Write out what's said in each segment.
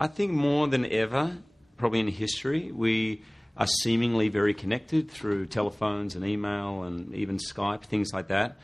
I think more than ever, probably in history, we are seemingly very connected through telephones and email and even Skype, things like that.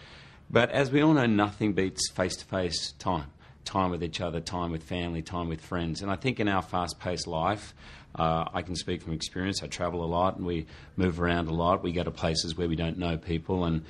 But as we all know, nothing beats face to face time time with each other, time with family, time with friends. And I think in our fast paced life, uh, I can speak from experience. I travel a lot and we move around a lot. We go to places where we don't know people, and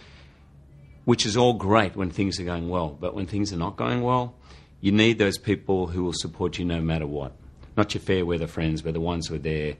which is all great when things are going well. But when things are not going well, you need those people who will support you no matter what. Not your fair weather friends, but the ones who are there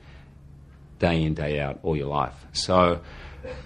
day in, day out, all your life. So,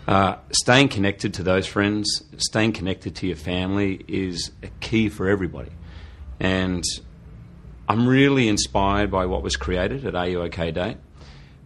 uh, staying connected to those friends, staying connected to your family is a key for everybody. And I'm really inspired by what was created at Are You OK Day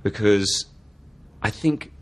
because I think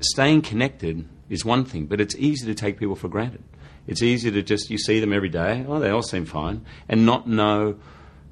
staying connected is one thing, but it's easy to take people for granted. It's easy to just, you see them every day, oh, they all seem fine, and not know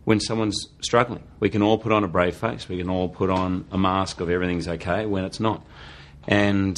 when someone's struggling. We can all put on a brave face, we can all put on a mask of everything's okay when it's not. And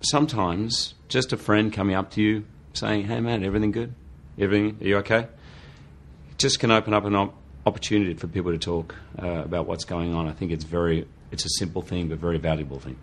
sometimes just a friend coming up to you saying, hey man, everything good? Everything, are you okay? just can open up an op- opportunity for people to talk uh, about what's going on. I think it's very, it's a simple thing, but very valuable thing.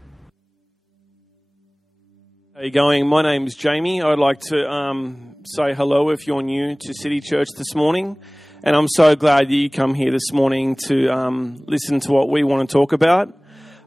How you going? My name's Jamie. I'd like to um, say hello if you're new to City Church this morning. And I'm so glad that you come here this morning to um, listen to what we want to talk about.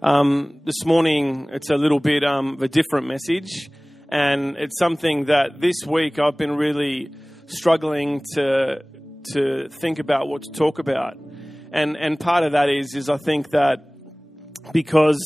Um, this morning, it's a little bit um, of a different message. And it's something that this week I've been really struggling to to think about what to talk about. And and part of that is is I think that because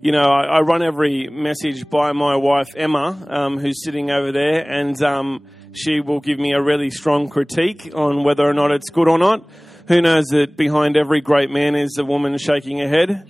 you know I, I run every message by my wife Emma, um, who's sitting over there, and um, she will give me a really strong critique on whether or not it's good or not. Who knows that behind every great man is a woman shaking her head.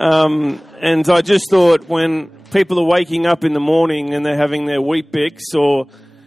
Um, and I just thought when people are waking up in the morning and they're having their Weet-Bix or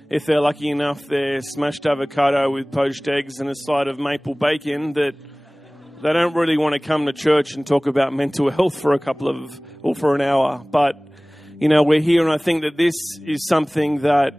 if they're lucky enough, they're smashed avocado with poached eggs and a side of maple bacon that they don't really want to come to church and talk about mental health for a couple of or for an hour. But you know, we're here, and I think that this is something that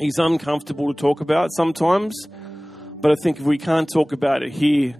is uncomfortable to talk about sometimes. But I think if we can't talk about it here,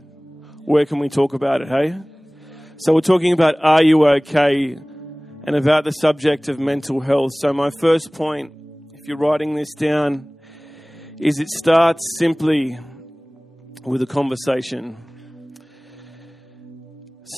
where can we talk about it? Hey, so we're talking about are you okay, and about the subject of mental health. So my first point if you're writing this down, is it starts simply with a conversation.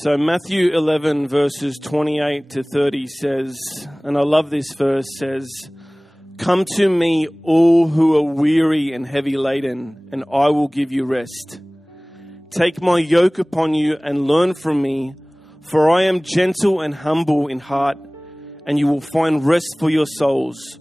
So, Matthew 11, verses 28 to 30 says, and I love this verse, says, Come to me, all who are weary and heavy laden, and I will give you rest. Take my yoke upon you and learn from me, for I am gentle and humble in heart, and you will find rest for your souls.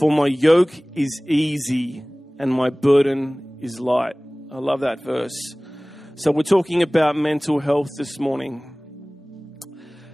For my yoke is easy and my burden is light. I love that verse. So, we're talking about mental health this morning.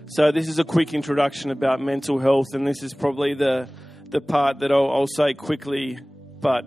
So, this is a quick introduction about mental health, and this is probably the, the part that I'll, I'll say quickly. But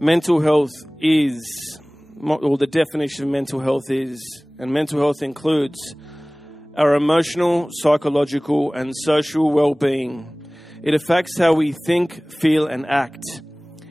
mental health is, or the definition of mental health is, and mental health includes our emotional, psychological, and social well being it affects how we think, feel, and act.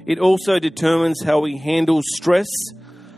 It also determines how we handle stress,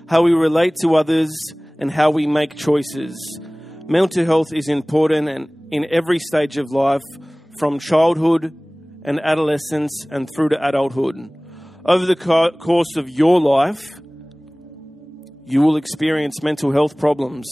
how we relate to others, and how we make choices. Mental health is important and in every stage of life, from childhood and adolescence and through to adulthood. Over the course of your life, you will experience mental health problems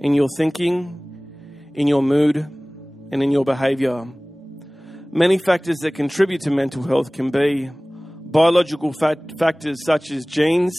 in your thinking, in your mood, and in your behavior. Many factors that contribute to mental health can be biological factors such as genes,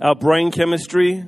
our brain chemistry,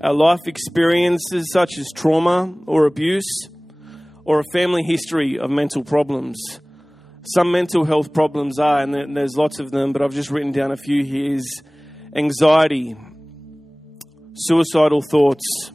our life experiences such as trauma or abuse, or a family history of mental problems. Some mental health problems are, and there's lots of them, but I've just written down a few here is anxiety, suicidal thoughts,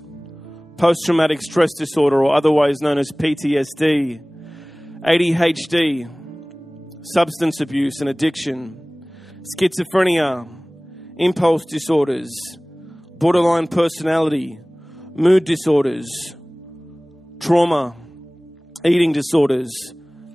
post traumatic stress disorder, or otherwise known as PTSD ADHD, substance abuse and addiction, schizophrenia, impulse disorders, borderline personality, mood disorders, trauma, eating disorders,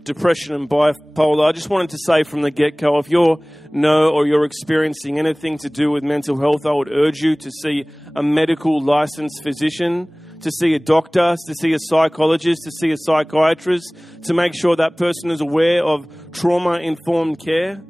depression and bipolar. I just wanted to say from the get go if you're know or you're experiencing anything to do with mental health, I would urge you to see a medical licensed physician, to see a doctor, to see a psychologist, to see a psychiatrist, to make sure that person is aware of trauma informed care.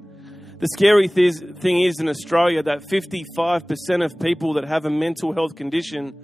The scary th- thing is in Australia that 55% of people that have a mental health condition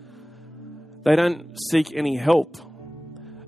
they don't seek any help.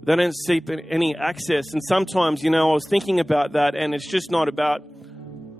They don't seek any access. And sometimes, you know, I was thinking about that, and it's just not about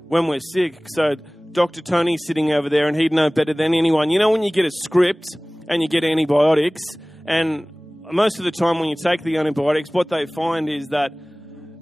when we're sick. So, Dr. Tony's sitting over there, and he'd know better than anyone. You know, when you get a script and you get antibiotics, and most of the time when you take the antibiotics, what they find is that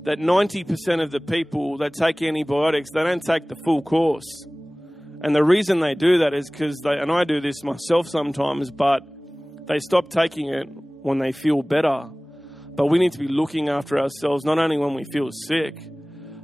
that 90% of the people that take antibiotics, they don't take the full course. And the reason they do that is because they, and I do this myself sometimes, but they stop taking it when they feel better. But we need to be looking after ourselves not only when we feel sick,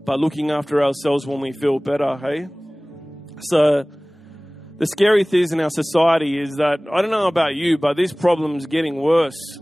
but looking after ourselves when we feel better, hey? So, the scary thing in our society is that I don't know about you, but this problem's getting worse.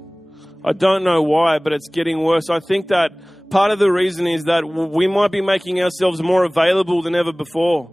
I don't know why, but it's getting worse. I think that part of the reason is that we might be making ourselves more available than ever before.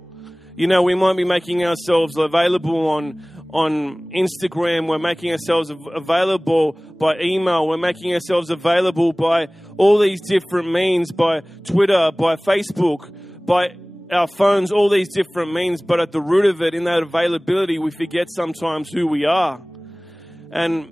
You know, we might be making ourselves available on on Instagram. We're making ourselves available by email. We're making ourselves available by all these different means, by Twitter, by Facebook, by our phones, all these different means. But at the root of it, in that availability, we forget sometimes who we are. And,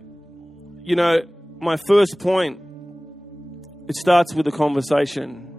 you know, my first point, it starts with a conversation.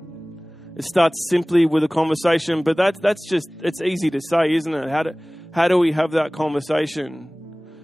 It starts simply with a conversation, but that, that's just, it's easy to say, isn't it? How to, how do we have that conversation?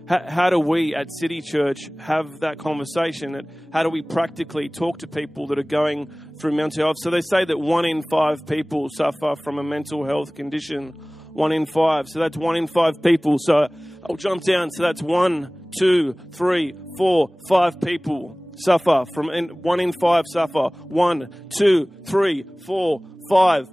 How, how do we at City Church have that conversation? How do we practically talk to people that are going through mental health? So they say that one in five people suffer from a mental health condition. One in five. So that's one in five people. So I'll jump down. So that's one, two, three, four, five people suffer from one in five suffer. One, two, three, four, five.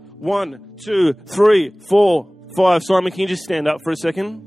One, two, three, four, Five, Simon, can you just stand up for a second?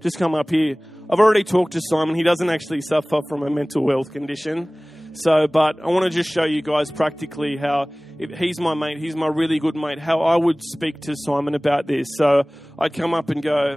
Just come up here. I've already talked to Simon. He doesn't actually suffer from a mental health condition. So, but I want to just show you guys practically how, if he's my mate, he's my really good mate, how I would speak to Simon about this. So I'd come up and go,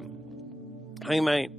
Hey, mate,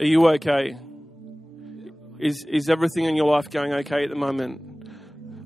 are you okay? Is, is everything in your life going okay at the moment?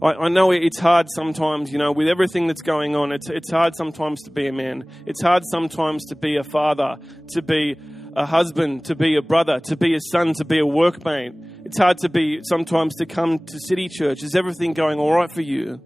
I, I know it's hard sometimes, you know, with everything that's going on. It's, it's hard sometimes to be a man. It's hard sometimes to be a father, to be a husband, to be a brother, to be a son, to be a workmate. It's hard to be sometimes to come to City Church. Is everything going all right for you?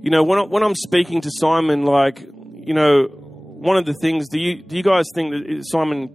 You know, when, I, when I'm speaking to Simon, like, you know, one of the things, do you, do you guys think that Simon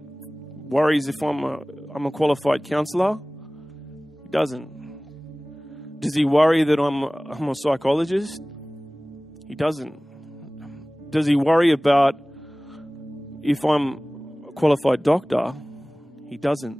worries if I'm a, I'm a qualified counselor? He doesn't. Does he worry that I'm, I'm a psychologist? He doesn't. Does he worry about if I'm a qualified doctor? He doesn't.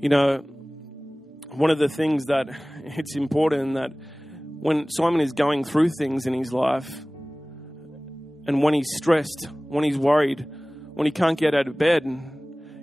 You know, one of the things that it's important that when Simon is going through things in his life, and when he's stressed, when he's worried, when he can't get out of bed,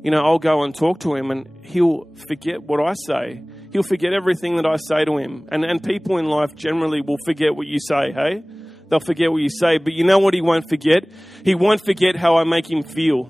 you know, I'll go and talk to him and he'll forget what I say he'll forget everything that I say to him. And, and people in life generally will forget what you say, hey? They'll forget what you say. But you know what he won't forget? He won't forget how I make him feel.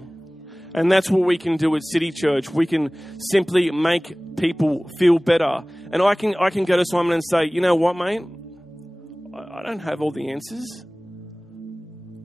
And that's what we can do at City Church. We can simply make people feel better. And I can, I can go to Simon and say, you know what, mate? I, I don't have all the answers.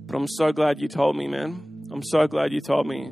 But I'm so glad you told me, man. I'm so glad you told me.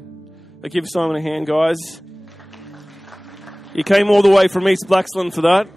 I give Simon a hand, guys. You came all the way from East Blaxland for that.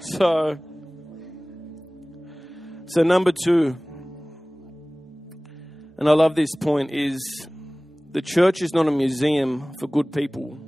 So, so number two, and I love this point, is the church is not a museum for good people.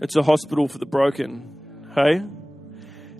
It's a hospital for the broken. Hey?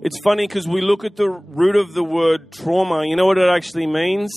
It's funny because we look at the root of the word trauma. You know what it actually means?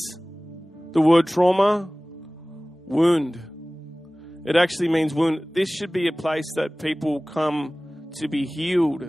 The word trauma? Wound. It actually means wound. This should be a place that people come to be healed.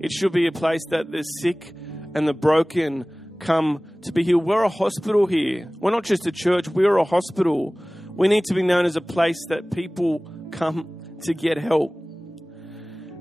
It should be a place that the sick and the broken come to be healed. We're a hospital here. We're not just a church, we're a hospital. We need to be known as a place that people come to get help.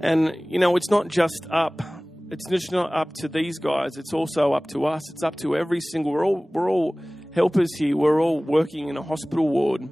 And, you know, it's not just up, it's just not up to these guys, it's also up to us. It's up to every single, we're all, we're all helpers here, we're all working in a hospital ward.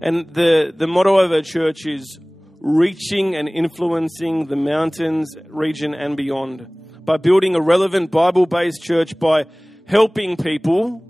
And the, the motto of our church is reaching and influencing the mountains, region, and beyond. By building a relevant Bible based church, by helping people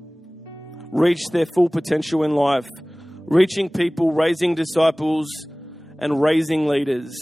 reach their full potential in life, reaching people, raising disciples, and raising leaders.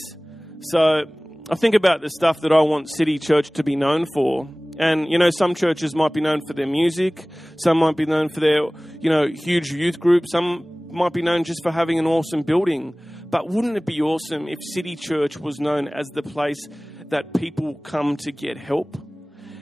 So I think about the stuff that I want City Church to be known for. And, you know, some churches might be known for their music, some might be known for their, you know, huge youth group, some might be known just for having an awesome building. But wouldn't it be awesome if City Church was known as the place that people come to get help?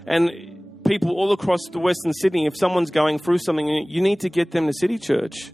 And people all across the Western Sydney, if someone's going through something, you need to get them to City Church.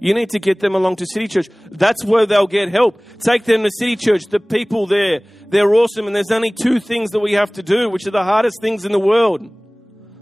You need to get them along to City Church. That's where they'll get help. Take them to City Church. The people there, they're awesome. And there's only two things that we have to do, which are the hardest things in the world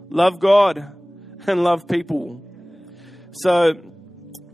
love God and love people. So,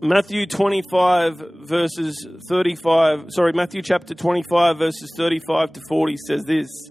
Matthew 25, verses 35, sorry, Matthew chapter 25, verses 35 to 40 says this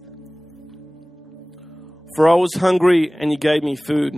For I was hungry and you gave me food,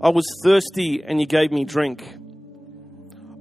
I was thirsty and you gave me drink.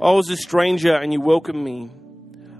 I was a stranger and you welcomed me,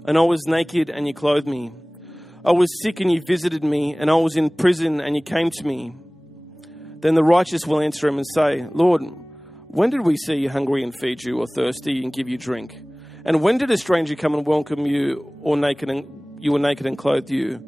and I was naked and you clothed me. I was sick and you visited me, and I was in prison and you came to me. Then the righteous will answer him and say, Lord, when did we see you hungry and feed you, or thirsty and give you drink? And when did a stranger come and welcome you, or naked and you were naked and clothed you?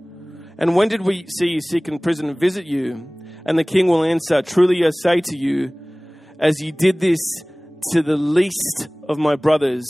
And when did we see you sick in prison and visit you? And the king will answer, Truly I say to you, as you did this to the least of my brothers,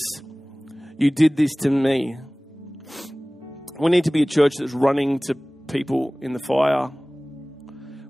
you did this to me. We need to be a church that's running to people in the fire.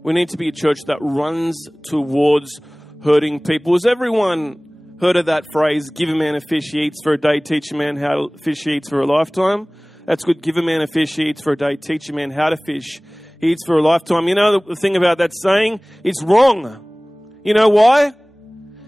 We need to be a church that runs towards hurting people. Has everyone heard of that phrase, give a man a fish he eats for a day, teach a man how to fish he eats for a lifetime? That's good. Give a man a fish he eats for a day, teach a man how to fish he eats for a lifetime. You know the thing about that saying? It's wrong. You know why?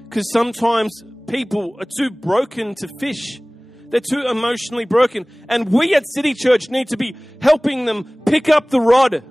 Because sometimes people are too broken to fish. They're too emotionally broken. And we at City Church need to be helping them pick up the rod.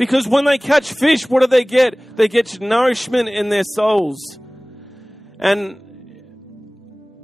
Because when they catch fish, what do they get? They get nourishment in their souls. And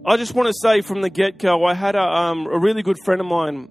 I just want to say from the get go, I had a, um, a, really good friend of mine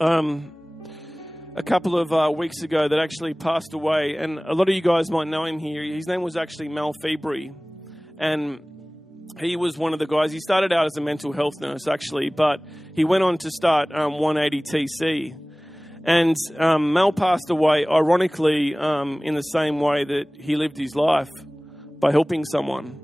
um, a couple of uh, weeks ago that actually passed away. And a lot of you guys might know him here. His name was actually Mel Febrey. And he was one of the guys. He started out as a mental health nurse, actually, but he went on to start um, 180 TC. And um, Mel passed away, ironically, um, in the same way that he lived his life by helping someone.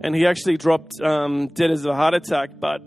And he actually dropped um, dead as a heart attack, but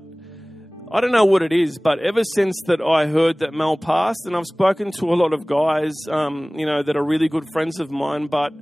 I don't know what it is, but ever since that I heard that Mel passed, and I've spoken to a lot of guys, um, you know, that are really good friends of mine, but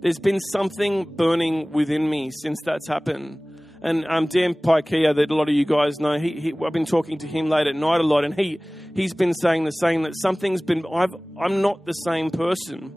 there's been something burning within me since that's happened. And um, Dan Pikea, that a lot of you guys know, he, he, I've been talking to him late at night a lot, and he, he's been saying the same that something's been, I've, I'm not the same person.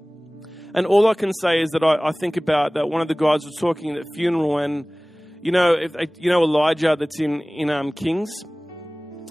And all I can say is that I, I think about that one of the guys was talking at the funeral, and you know, if, you know Elijah that's in, in um, Kings?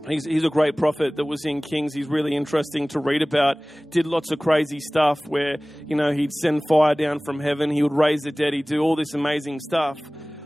He's, he's a great prophet that was in Kings. He's really interesting to read about. Did lots of crazy stuff where, you know, he'd send fire down from heaven, he would raise the dead, he'd do all this amazing stuff.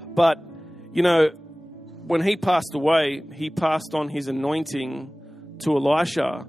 But, you know, when he passed away, he passed on his anointing to Elisha.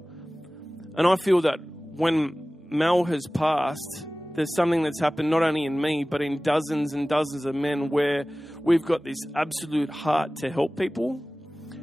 And I feel that when Mel has passed, there's something that's happened not only in me, but in dozens and dozens of men where we've got this absolute heart to help people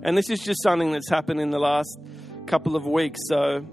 and this is just something that's happened in the last couple of weeks. So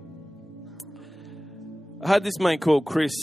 I had this mate called Chris,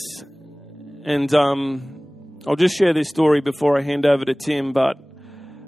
and um, I'll just share this story before I hand over to Tim. But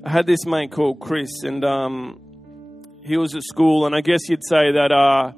I had this mate called Chris, and um, he was at school, and I guess you'd say that uh,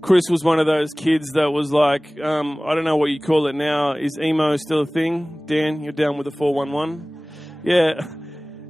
Chris was one of those kids that was like, um, I don't know what you call it now. Is emo still a thing? Dan, you're down with the 411? Yeah.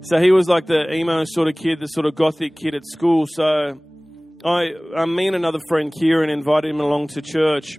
So he was like the emo sort of kid, the sort of gothic kid at school. So I, um, me and another friend, Kieran, invited him along to church,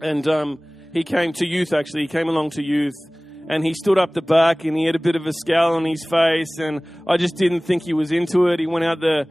and um, he came to youth. Actually, he came along to youth, and he stood up the back, and he had a bit of a scowl on his face, and I just didn't think he was into it. He went out the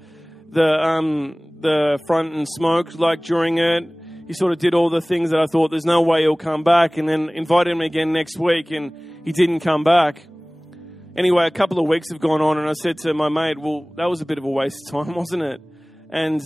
the um, the front and smoked like during it. he sort of did all the things that I thought there's no way he'll come back, and then invited him again next week, and he didn't come back. Anyway, a couple of weeks have gone on, and I said to my mate, Well, that was a bit of a waste of time, wasn't it? And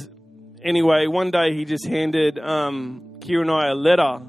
anyway, one day he just handed um, Kieran and I a letter.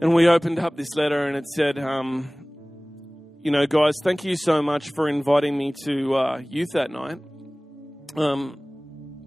And we opened up this letter, and it said, um, You know, guys, thank you so much for inviting me to uh, youth that night. Um,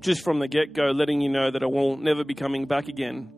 just from the get go, letting you know that I will never be coming back again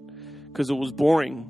because it was boring.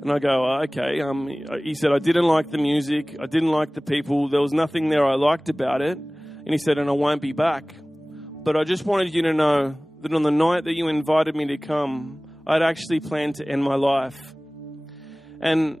And I go, oh, okay. Um, he said, I didn't like the music. I didn't like the people. There was nothing there I liked about it. And he said, and I won't be back. But I just wanted you to know that on the night that you invited me to come, I'd actually planned to end my life. And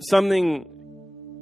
something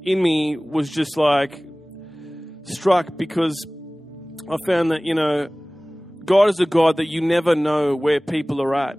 in me was just like struck because I found that, you know, God is a God that you never know where people are at.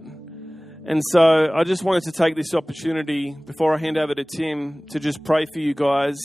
And so I just wanted to take this opportunity before I hand over to Tim to just pray for you guys.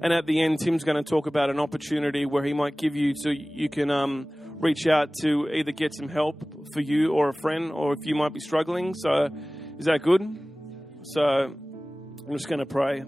And at the end, Tim's going to talk about an opportunity where he might give you so you can um, reach out to either get some help for you or a friend, or if you might be struggling. So, is that good? So, I'm just going to pray.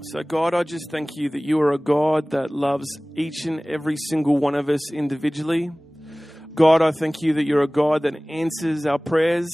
So, God, I just thank you that you are a God that loves each and every single one of us individually. God, I thank you that you're a God that answers our prayers.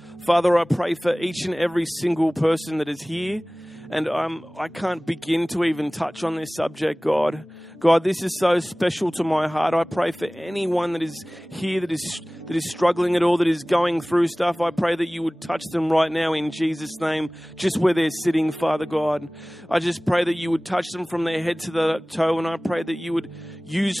Father, I pray for each and every single person that is here. And um, I can't begin to even touch on this subject, God. God, this is so special to my heart. I pray for anyone that is here that is that is struggling at all, that is going through stuff. I pray that you would touch them right now in Jesus' name, just where they're sitting, Father God. I just pray that you would touch them from their head to the toe, and I pray that you would use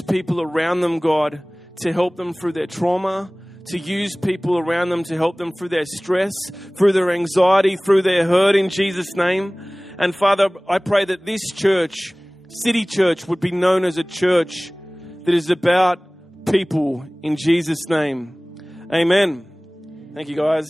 people around them, God to help them through their trauma, to use people around them to help them through their stress, through their anxiety, through their hurt in Jesus' name. And Father, I pray that this church, City Church, would be known as a church that is about people in Jesus' name. Amen. Thank you, guys.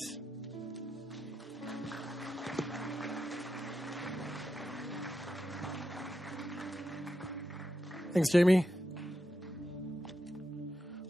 Thanks, Jamie.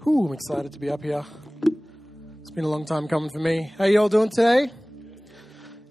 Ooh, I'm excited to be up here. Been a long time coming for me. How you all doing today?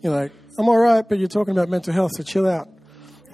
You're like, I'm all right, but you're talking about mental health, so chill out.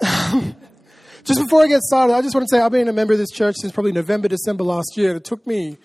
just before I get started, I just want to say I've been a member of this church since probably November, December last year. It took me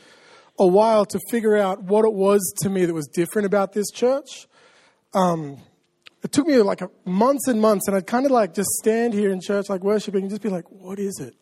a while to figure out what it was to me that was different about this church. Um, it took me like months and months, and I'd kind of like just stand here in church, like worshiping, and just be like, what is it?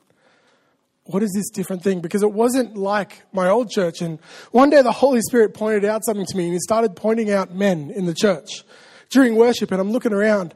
What is this different thing? Because it wasn't like my old church. And one day the Holy Spirit pointed out something to me and he started pointing out men in the church during worship. And I'm looking around.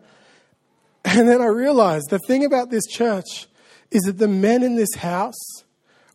And then I realized the thing about this church is that the men in this house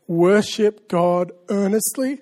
worship God earnestly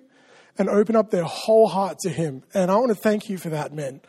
and open up their whole heart to Him. And I want to thank you for that, men,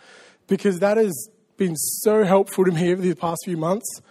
because that has been so helpful to me over the past few months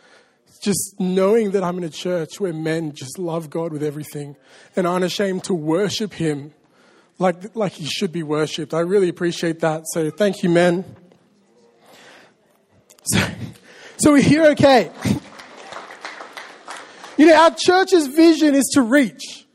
just knowing that I'm in a church where men just love God with everything and aren't ashamed to worship Him like, like He should be worshipped. I really appreciate that. So thank you, men. So, so we're here, okay. You know, our church's vision is to reach,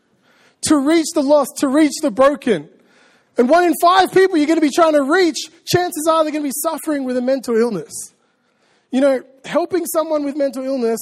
to reach the lost, to reach the broken. And one in five people you're going to be trying to reach, chances are they're going to be suffering with a mental illness. You know, helping someone with mental illness,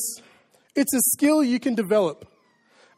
it's a skill you can develop.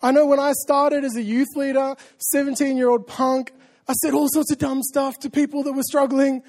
I know when I started as a youth leader, 17 year old punk, I said all sorts of dumb stuff to people that were struggling.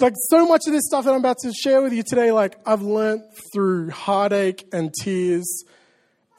Like so much of this stuff that I'm about to share with you today, like I've learned through heartache and tears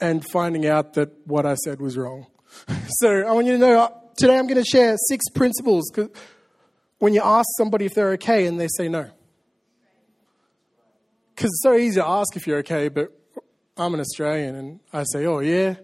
and finding out that what I said was wrong. so I want you to know uh, today I'm going to share six principles when you ask somebody if they're okay and they say no. Because it's so easy to ask if you're okay, but I'm an Australian and I say, oh, yeah,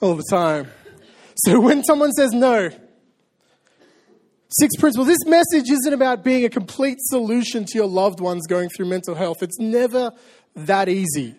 all the time. So when someone says no, six principles, this message isn't about being a complete solution to your loved ones going through mental health. It's never that easy.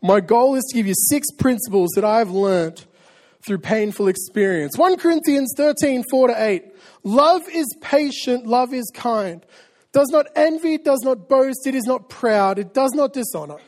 My goal is to give you six principles that I've learned through painful experience. 1 Corinthians 13, 4 to 8. Love is patient, love is kind does not envy, does not boast, it is not proud, it does not dishonor.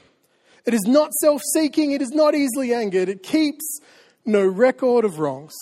It is not self seeking, it is not easily angered, it keeps no record of wrongs.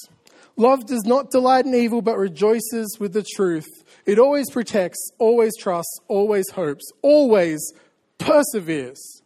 Love does not delight in evil, but rejoices with the truth. It always protects, always trusts, always hopes, always perseveres.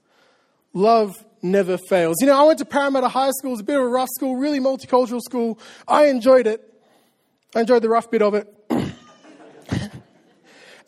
Love never fails. You know, I went to Parramatta High School. It was a bit of a rough school, really multicultural school. I enjoyed it. I enjoyed the rough bit of it.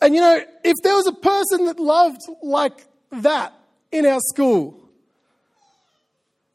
And you know, if there was a person that loved like that in our school,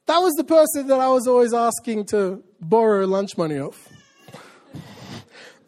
that was the person that I was always asking to borrow lunch money off.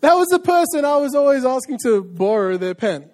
That was the person I was always asking to borrow their pen.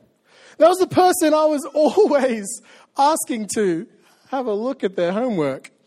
That was the person I was always asking to have a look at their homework.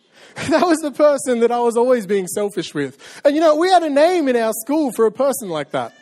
That was the person that I was always being selfish with. And you know, we had a name in our school for a person like that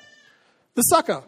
the sucker.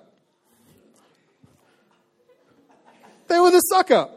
They were the sucker.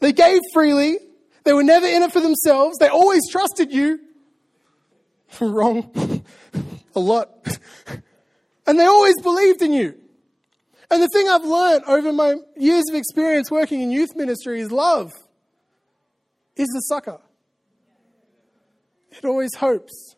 They gave freely, they were never in it for themselves. They always trusted you. Wrong. A lot. And they always believed in you. And the thing I've learned over my years of experience working in youth ministry is love is the sucker. It always hopes.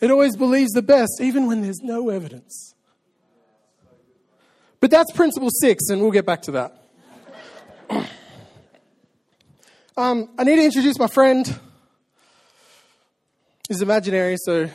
It always believes the best, even when there's no evidence. But that's principle six, and we'll get back to that. Um, I need to introduce my friend. He's imaginary, so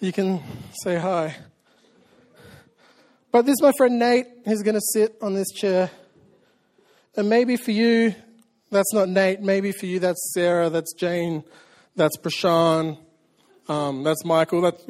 you can say hi. But this is my friend Nate. He's going to sit on this chair. And maybe for you, that's not Nate. Maybe for you, that's Sarah, that's Jane, that's Prashan, um, that's Michael. That's,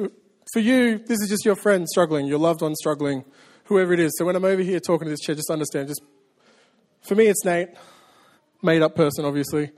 for you, this is just your friend struggling, your loved one struggling, whoever it is. So when I'm over here talking to this chair, just understand, just for me, it's Nate made up person, obviously.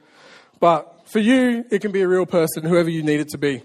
But for you, it can be a real person, whoever you need it to be.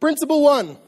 Principle one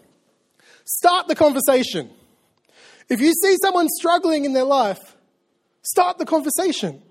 start the conversation. If you see someone struggling in their life, start the conversation.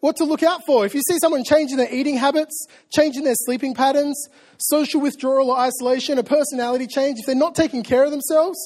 What to look out for. If you see someone changing their eating habits, changing their sleeping patterns, social withdrawal or isolation, a personality change, if they're not taking care of themselves,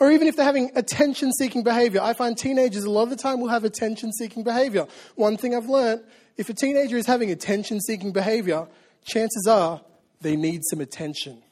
or even if they're having attention seeking behavior. I find teenagers a lot of the time will have attention seeking behavior. One thing I've learned if a teenager is having attention seeking behavior, chances are they need some attention.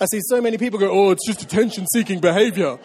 I see so many people go, oh, it's just attention seeking behavior.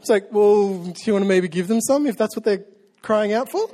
It's like, well, do you want to maybe give them some if that's what they're crying out for?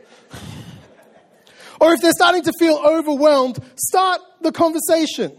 or if they're starting to feel overwhelmed, start the conversation.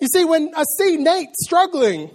You see, when I see Nate struggling,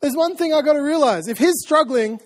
there's one thing I've got to realize. If he's struggling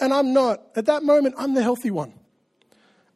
and I'm not, at that moment, I'm the healthy one.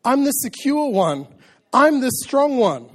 I'm the secure one. I'm the strong one.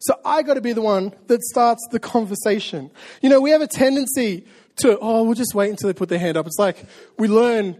So I got to be the one that starts the conversation. You know, we have a tendency to, oh, we'll just wait until they put their hand up. It's like we learn,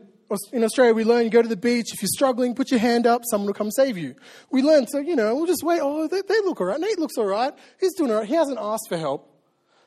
in Australia, we learn you go to the beach. If you're struggling, put your hand up, someone will come save you. We learn, so, you know, we'll just wait. Oh, they, they look all right. Nate looks all right. He's doing all right. He hasn't asked for help.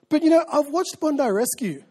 But, you know, I've watched Bondi Rescue.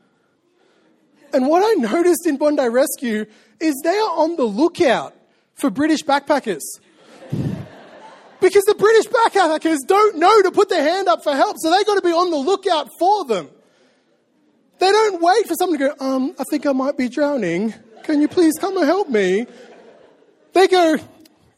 And what I noticed in Bondi Rescue is they are on the lookout for British backpackers. because the British backpackers don't know to put their hand up for help, so they've got to be on the lookout for them. They don't wait for someone to go, um, I think I might be drowning. Can you please come and help me? They go,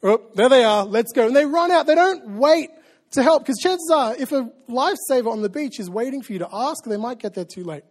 oh, there they are, let's go. And they run out. They don't wait to help because chances are, if a lifesaver on the beach is waiting for you to ask, they might get there too late.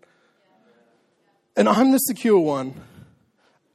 And I'm the secure one.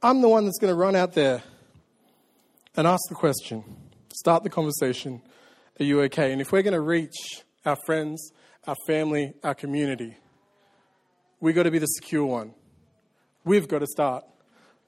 I'm the one that's going to run out there and ask the question, start the conversation Are you okay? And if we're going to reach our friends, our family, our community, we've got to be the secure one. We've got to start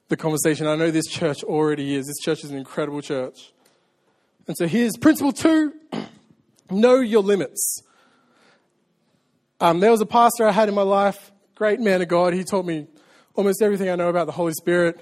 the conversation. I know this church already is. This church is an incredible church. And so here's principle two know your limits. Um, there was a pastor I had in my life great man of God. He taught me almost everything I know about the Holy Spirit.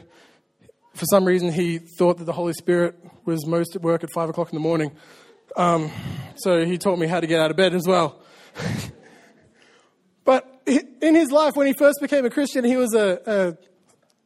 For some reason, he thought that the Holy Spirit was most at work at five o'clock in the morning. Um, so he taught me how to get out of bed as well. but in his life, when he first became a Christian, he was a, a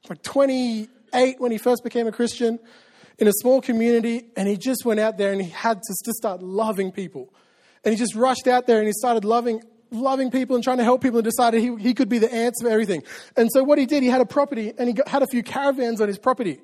like 28 when he first became a Christian in a small community, and he just went out there and he had to just start loving people. And he just rushed out there and he started loving loving people and trying to help people and decided he, he could be the answer for everything. And so what he did, he had a property and he got, had a few caravans on his property.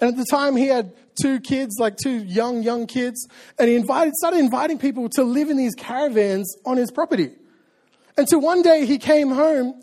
And at the time, he had two kids, like two young, young kids, and he invited, started inviting people to live in these caravans on his property. And so one day he came home,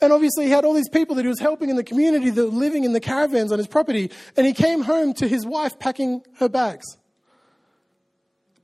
and obviously he had all these people that he was helping in the community that were living in the caravans on his property, and he came home to his wife packing her bags,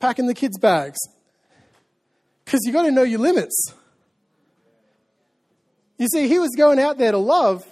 packing the kids' bags. Because you got to know your limits. You see, he was going out there to love,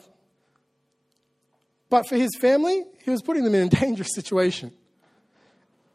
but for his family, he was putting them in a dangerous situation.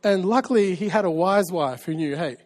And luckily, he had a wise wife who knew hey,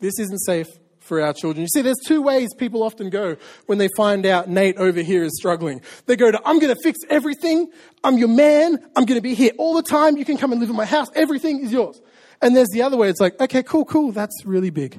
this isn't safe for our children. You see, there's two ways people often go when they find out Nate over here is struggling. They go to, I'm going to fix everything. I'm your man. I'm going to be here all the time. You can come and live in my house. Everything is yours. And there's the other way. It's like, okay, cool, cool. That's really big.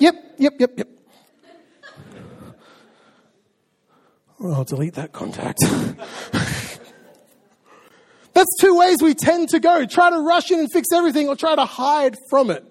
Yep, yep, yep, yep. I'll delete that contact. That's two ways we tend to go. Try to rush in and fix everything or try to hide from it.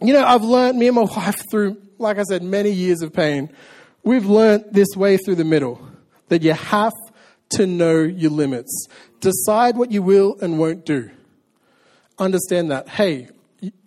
You know, I've learned, me and my wife, through, like I said, many years of pain, we've learned this way through the middle that you have to know your limits. Decide what you will and won't do. Understand that, hey,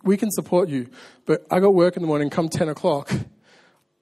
we can support you, but I got work in the morning, come 10 o'clock,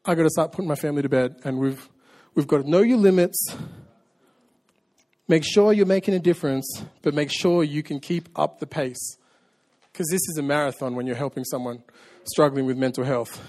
I got to start putting my family to bed, and we've We've got to know your limits, make sure you're making a difference, but make sure you can keep up the pace. Because this is a marathon when you're helping someone struggling with mental health.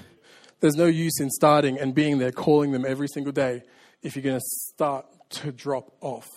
There's no use in starting and being there, calling them every single day if you're going to start to drop off.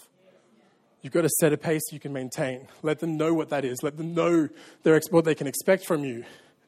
You've got to set a pace you can maintain. Let them know what that is. Let them know their, what they can expect from you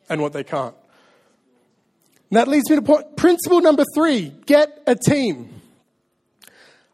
and what they can't. And that leads me to point, principle number three get a team.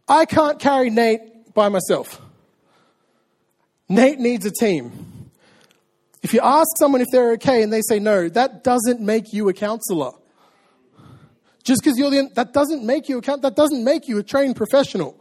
I can't carry Nate by myself. Nate needs a team. If you ask someone if they're okay and they say no, that doesn't make you a counselor. Just because you're the that doesn't make you a that doesn't make you a trained professional.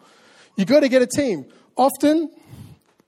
You got to get a team. Often,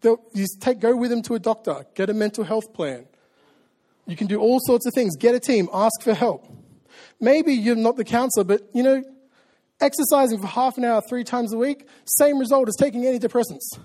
you take go with them to a doctor, get a mental health plan. You can do all sorts of things. Get a team. Ask for help. Maybe you're not the counselor, but you know Exercising for half an hour three times a week, same result as taking antidepressants.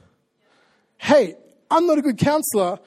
Hey, I'm not a good counselor,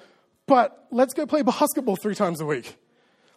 but let's go play basketball three times a week.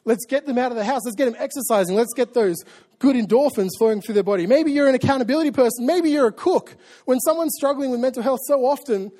Let's get them out of the house. Let's get them exercising. Let's get those good endorphins flowing through their body. Maybe you're an accountability person. Maybe you're a cook. When someone's struggling with mental health, so often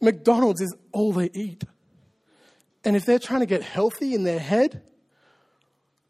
McDonald's is all they eat. And if they're trying to get healthy in their head,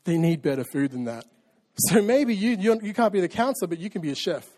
they need better food than that. So maybe you, you, can't be the counselor, but you can be a chef.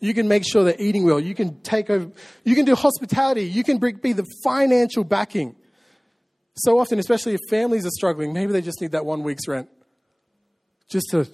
You can make sure they're eating well. You can take over, you can do hospitality. You can be the financial backing. So often, especially if families are struggling, maybe they just need that one week's rent just to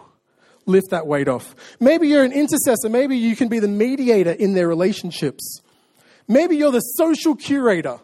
lift that weight off. Maybe you're an intercessor. Maybe you can be the mediator in their relationships. Maybe you're the social curator.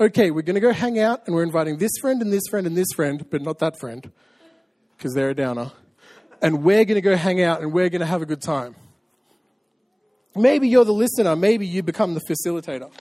Okay, we're going to go hang out and we're inviting this friend and this friend and this friend, but not that friend because they're a downer and we're going to go hang out and we're going to have a good time. Maybe you're the listener, maybe you become the facilitator.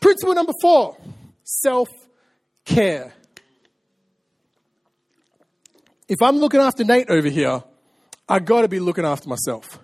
Principle number four self care. If I'm looking after Nate over here, I got to be looking after myself.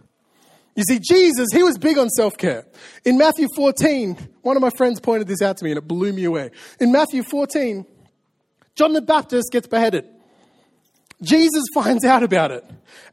You see, Jesus, he was big on self care. In Matthew 14, one of my friends pointed this out to me and it blew me away. In Matthew 14, John the Baptist gets beheaded. Jesus finds out about it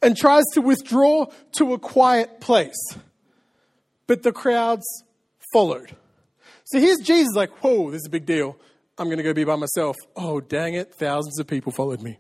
and tries to withdraw to a quiet place. But the crowds followed. So here's Jesus like, whoa, this is a big deal. I'm going to go be by myself. Oh, dang it. Thousands of people followed me.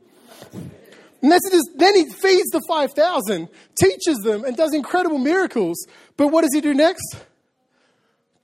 And then he feeds the 5,000, teaches them, and does incredible miracles. But what does he do next?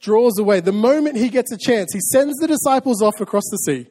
Draws away. The moment he gets a chance, he sends the disciples off across the sea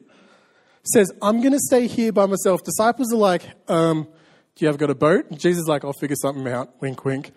says, I'm going to stay here by myself. Disciples are like, um, do you have got a boat? And Jesus is like, I'll figure something out. Wink, wink.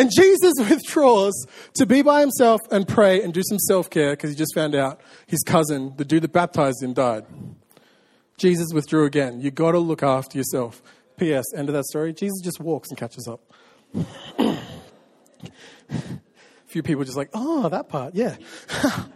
And Jesus withdraws to be by himself and pray and do some self care because he just found out his cousin, the dude that baptized him, died. Jesus withdrew again. You got to look after yourself. P.S. End of that story. Jesus just walks and catches up. A few people just like, oh, that part, yeah.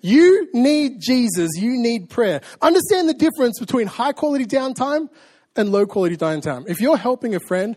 You need Jesus. You need prayer. Understand the difference between high quality downtime and low quality downtime. If you're helping a friend,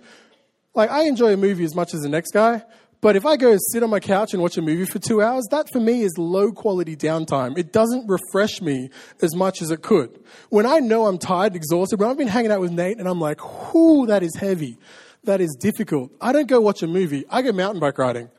Like, I enjoy a movie as much as the next guy, but if I go sit on my couch and watch a movie for two hours, that for me is low quality downtime. It doesn't refresh me as much as it could. When I know I'm tired, exhausted, when I've been hanging out with Nate and I'm like, whoo, that is heavy. That is difficult. I don't go watch a movie. I go mountain bike riding.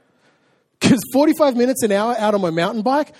Because 45 minutes an hour out on my mountain bike,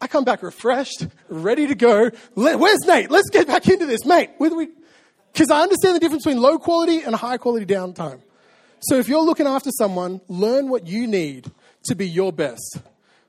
I come back refreshed, ready to go. Where's Nate? Let's get back into this, mate. Because I understand the difference between low quality and high quality downtime. So if you're looking after someone, learn what you need to be your best.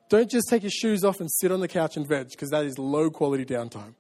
Don't just take your shoes off and sit on the couch and veg, because that is low quality downtime.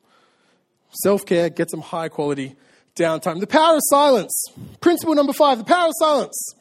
Self care, get some high quality downtime. The power of silence. Principle number five the power of silence.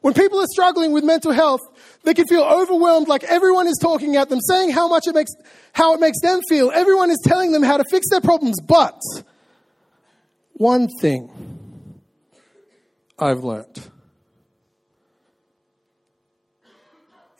When people are struggling with mental health, they can feel overwhelmed like everyone is talking at them, saying how much it makes, how it makes them feel. Everyone is telling them how to fix their problems. But one thing I've learned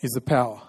is the power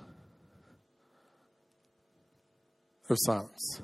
of silence.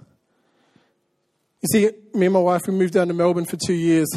You see, me and my wife, we moved down to Melbourne for two years,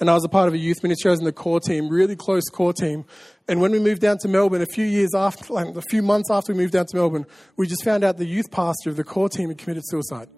and I was a part of a youth ministry. I was in the core team, really close core team. And when we moved down to Melbourne, a few years after, like a few months after we moved down to Melbourne, we just found out the youth pastor of the core team had committed suicide.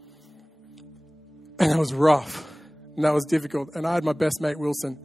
And that was rough, and that was difficult. And I had my best mate, Wilson.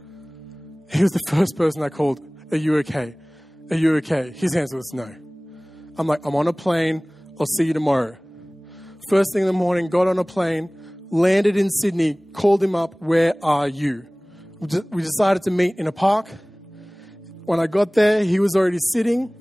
He was the first person I called, Are you okay? Are you okay? His answer was no. I'm like, I'm on a plane. I'll see you tomorrow. First thing in the morning, got on a plane, landed in Sydney, called him up, Where are you? We decided to meet in a park. When I got there, he was already sitting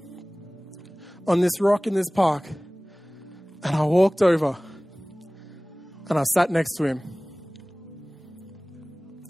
on this rock in this park. And I walked over and I sat next to him.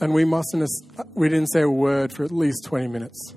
And we mustn't we didn't say a word for at least 20 minutes.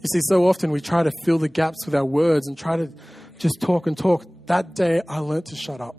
You see, so often we try to fill the gaps with our words and try to just talk and talk. That day, I learned to shut up.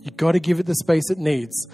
You've got to give it the space it needs.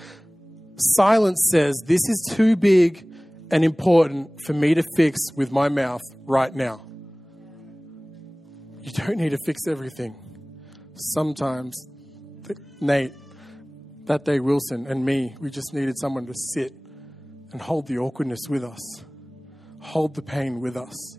Silence says, This is too big and important for me to fix with my mouth right now. You don't need to fix everything. Sometimes, Nate, that day, Wilson, and me, we just needed someone to sit and hold the awkwardness with us hold the pain with us.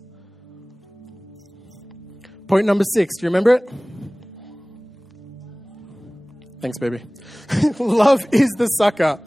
Point number six, do you remember it? Thanks, baby. Love is the sucker.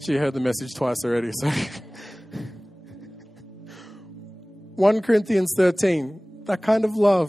She heard the message twice already, so. 1 Corinthians 13, that kind of love,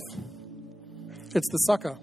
it's the sucker.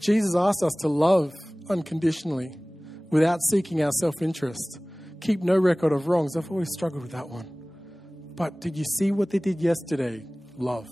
Jesus asked us to love unconditionally without seeking our self interest. Keep no record of wrongs. I've always struggled with that one. But did you see what they did yesterday? Love.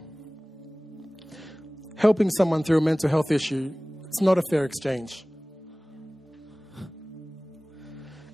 Helping someone through a mental health issue, it's not a fair exchange.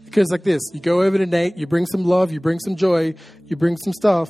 Because, like this, you go over to Nate, you bring some love, you bring some joy, you bring some stuff,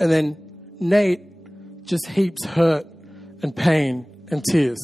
and then Nate just heaps hurt and pain and tears.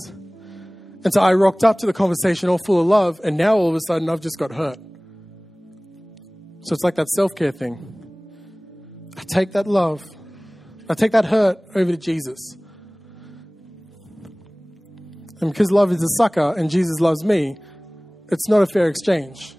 And so I rocked up to the conversation all full of love, and now all of a sudden I've just got hurt. So it's like that self care thing. I take that love, I take that hurt over to Jesus. And because love is a sucker and Jesus loves me, it's not a fair exchange.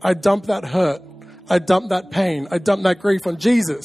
I dump that hurt, I dump that pain, I dump that grief on Jesus,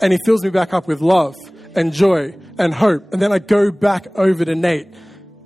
and He fills me back up with love and joy and hope. And then I go back over to Nate.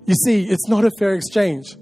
You see, it's not a fair exchange.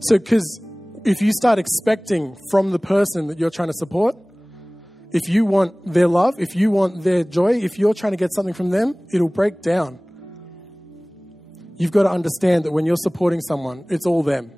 So, because if you start expecting from the person that you're trying to support, if you want their love, if you want their joy, if you're trying to get something from them, it'll break down. You've got to understand that when you're supporting someone, it's all them.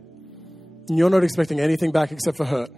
And you're not expecting anything back except for hurt.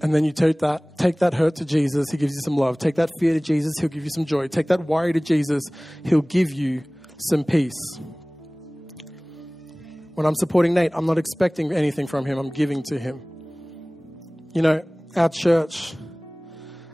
And then you take that, take that hurt to Jesus, he gives you some love. Take that fear to Jesus, he'll give you some joy. Take that worry to Jesus, he'll give you some peace. When I'm supporting Nate, I'm not expecting anything from him, I'm giving to him. You know, our church,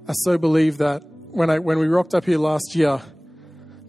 I so believe that when, I, when we rocked up here last year,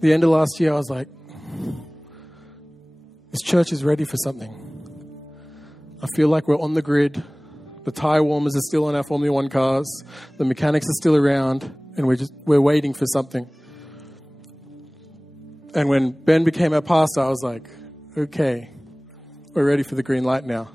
the end of last year, I was like, this church is ready for something. I feel like we're on the grid. The tire warmers are still on our Formula One cars. The mechanics are still around, and we're just we're waiting for something. And when Ben became our pastor, I was like, okay, we're ready for the green light now.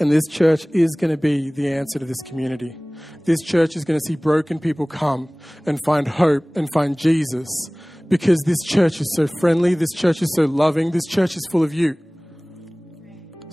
And this church is going to be the answer to this community. This church is going to see broken people come and find hope and find Jesus because this church is so friendly, this church is so loving, this church is full of you.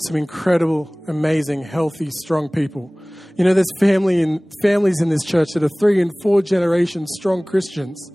Some incredible, amazing, healthy, strong people. You know, there's family and families in this church that are three and four generations strong Christians.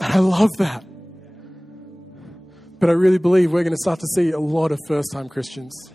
And I love that. But I really believe we're going to start to see a lot of first time Christians.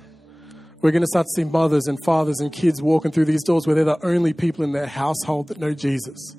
We're going to start to see mothers and fathers and kids walking through these doors where they're the only people in their household that know Jesus.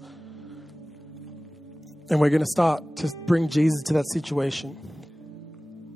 And we're going to start to bring Jesus to that situation.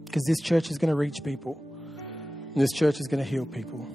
Because this church is going to reach people, and this church is going to heal people.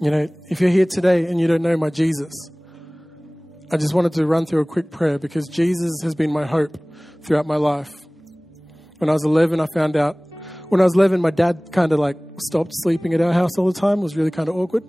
You know, if you're here today and you don't know my Jesus, I just wanted to run through a quick prayer because Jesus has been my hope throughout my life. When I was 11, I found out. When I was 11, my dad kind of like stopped sleeping at our house all the time. It was really kind of awkward.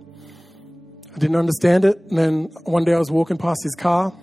I didn't understand it. And then one day I was walking past his car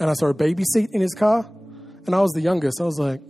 and I saw a baby seat in his car. And I was the youngest. I was like,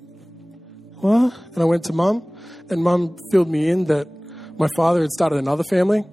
what? And I went to mum and mum filled me in that my father had started another family.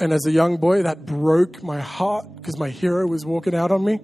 And as a young boy, that broke my heart because my hero was walking out on me.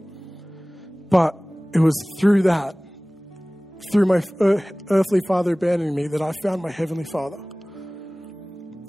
But it was through that, through my earthly father abandoning me, that I found my heavenly father.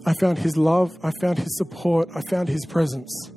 I found his love, I found his support, I found his presence.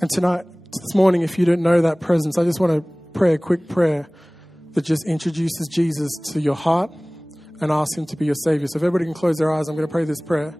And tonight, this morning, if you don't know that presence, I just want to pray a quick prayer that just introduces Jesus to your heart and ask him to be your Savior. So if everybody can close their eyes, I'm going to pray this prayer.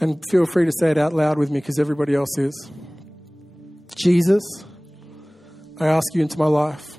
And feel free to say it out loud with me because everybody else is. Jesus, I ask you into my life.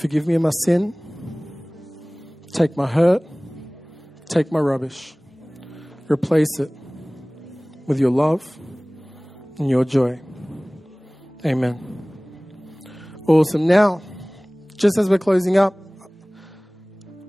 Forgive me of my sin. Take my hurt. Take my rubbish. Replace it with your love and your joy. Amen. Awesome. Now, just as we're closing up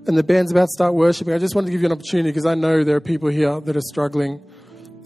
and the band's about to start worshiping, I just wanted to give you an opportunity because I know there are people here that are struggling,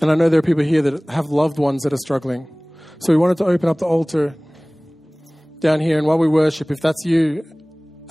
and I know there are people here that have loved ones that are struggling. So we wanted to open up the altar down here, and while we worship, if that's you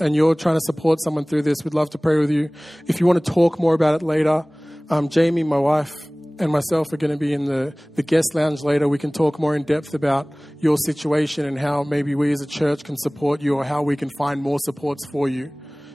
and you're trying to support someone through this, we'd love to pray with you. If you want to talk more about it later, um, Jamie, my wife, and myself are going to be in the, the guest lounge later. We can talk more in depth about your situation and how maybe we as a church can support you or how we can find more supports for you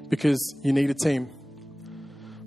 because you need a team.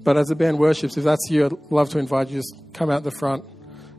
But as the band worships, if that's you, I'd love to invite you. Just come out the front,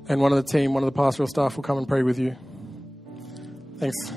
and one of the team, one of the pastoral staff will come and pray with you. Thanks.